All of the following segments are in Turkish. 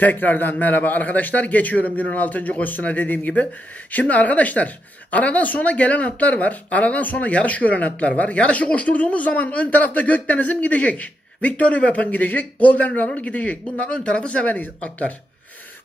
Tekrardan merhaba arkadaşlar. Geçiyorum günün 6. koşusuna dediğim gibi. Şimdi arkadaşlar aradan sonra gelen atlar var. Aradan sonra yarış gören atlar var. Yarışı koşturduğumuz zaman ön tarafta Gökdeniz'im gidecek. Victory Weapon gidecek. Golden Runner gidecek. Bunlar ön tarafı seven atlar.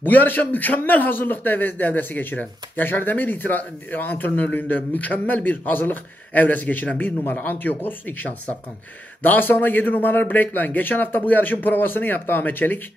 Bu yarışa mükemmel hazırlık devresi geçiren, Yaşar Demir itira- antrenörlüğünde mükemmel bir hazırlık evresi geçiren bir numara Antiyokos ilk şans sapkan. Daha sonra 7 numara Blackline. Geçen hafta bu yarışın provasını yaptı Ahmet Çelik.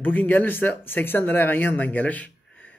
Bugün gelirse 80 liraya yandan gelir.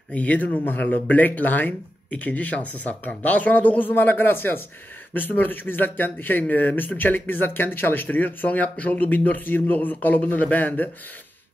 7 numaralı Black Line ikinci şansı sapkan. Daha sonra 9 numara Gracias. Müslüm Örtüç bizzat kendi, şey, e, Müslüm Çelik bizzat kendi çalıştırıyor. Son yapmış olduğu 1429 kalıbında da beğendi.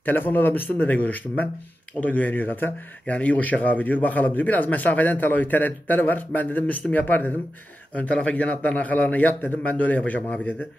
Telefonda da Müslüm'le de görüştüm ben. O da güveniyor zaten. Yani iyi koşacak abi diyor. Bakalım diyor. Biraz mesafeden tabii tereddütleri var. Ben dedim Müslüm yapar dedim. Ön tarafa giden atların arkalarına yat dedim. Ben de öyle yapacağım abi dedi.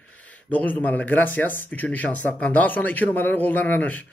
9 numaralı Gracias. 3. şans sapkan. Daha sonra 2 numaralı Golden Runner.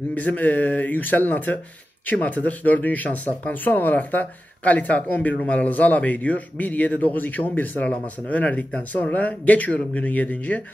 Bizim e, yükselen atı kim atıdır? 4. şans sapkan. Son olarak da Kalitat 11 numaralı Zala Bey diyor. 1, 7, 9, 2, 11 sıralamasını önerdikten sonra geçiyorum günün 7.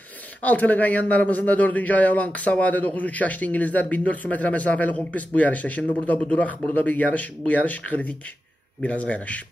Altılı ganyanlarımızın da 4. ayağı olan kısa vade 9-3 yaşlı İngilizler 1400 metre mesafeli kompis bu yarışta. Şimdi burada bu durak, burada bir yarış, bu yarış kritik. Biraz yarış.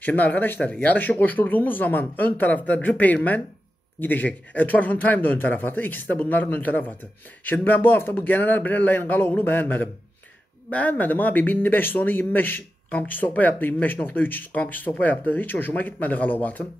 Şimdi arkadaşlar yarışı koşturduğumuz zaman ön tarafta Repairman gidecek. E, Torfun Time de ön taraf atı. İkisi de bunların ön taraf atı. Şimdi ben bu hafta bu General Brella'nın galovunu beğenmedim. Beğenmedim abi. 1005 sonu 25 kampçı sopa yaptı. 25.3 kampçı sopa yaptı. Hiç hoşuma gitmedi Galobat'ın.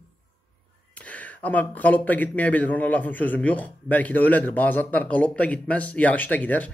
Ama galopta gitmeyebilir. Ona lafın sözüm yok. Belki de öyledir. Bazı atlar galopta gitmez. Yarışta gider.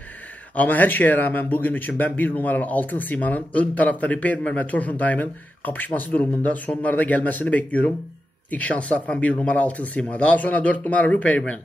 Ama her şeye rağmen bugün için ben bir numaralı Altın Sima'nın ön tarafta Repairman ve Torsion Time'ın kapışması durumunda sonlarda gelmesini bekliyorum. İlk şans safkan bir numara Altın Sima. Daha sonra dört numara Repairman.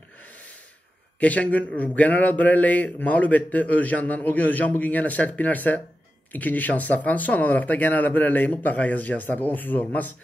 Geçen gün General Brelle'yi mağlup etti Özcan'dan. O gün Özcan bugün yine sert binerse ikinci şans safkan. Son olarak da General Brelle'yi mutlaka yazacağız tabi onsuz olmaz.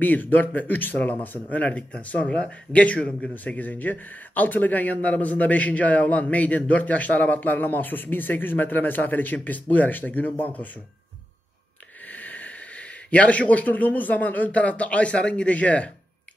1, 4 ve 3 sıralamasını önerdikten sonra geçiyorum günün 8. Altılı ganyanlarımızın da 5. ayağı olan Maiden 4 yaşlı arabatlarına mahsus 1800 metre mesafeli çim pist bu yarışta günün bankosu. Yarışı koşturduğumuz zaman ön tarafta Aysar'ın gideceği,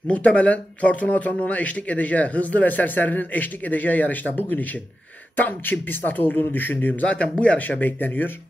muhtemelen Fortunato'nun ona eşlik edeceği, hızlı ve serserinin eşlik edeceği yarışta bugün için tam çim pist atı olduğunu düşündüğüm zaten bu yarışa bekleniyor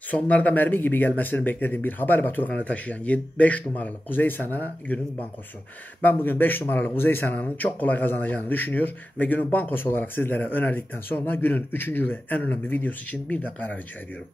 sonlarda mermi gibi gelmesini beklediğim bir haber Baturkan'ı taşıyan 5 numaralı Kuzey Sana günün bankosu. Ben bugün 5 numaralı Kuzey Sana'nın çok kolay kazanacağını düşünüyor ve günün bankosu olarak sizlere önerdikten sonra günün 3. ve en önemli videosu için bir dakika rica ediyorum.